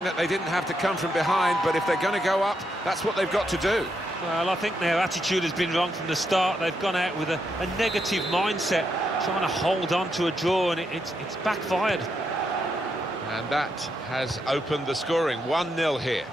that they didn't have to come from behind, but if they're going to go up, that's what they've got to do. Well, I think their attitude has been wrong from the start. They've gone out with a, a negative mindset, trying to hold on to a draw, and it, it's, it's backfired. And that has opened the scoring. 1-0 here.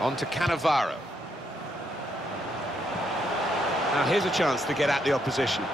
On to Cannavaro. Now here's a chance to get at the opposition.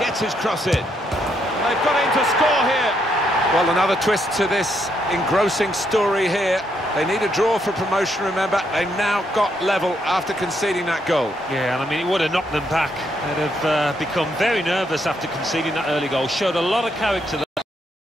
Gets his cross in. They've got him to score here. Well, another twist to this engrossing story here. They need a draw for promotion, remember. They've now got level after conceding that goal. Yeah, and I mean, it would have knocked them back. They'd have uh, become very nervous after conceding that early goal. Showed a lot of character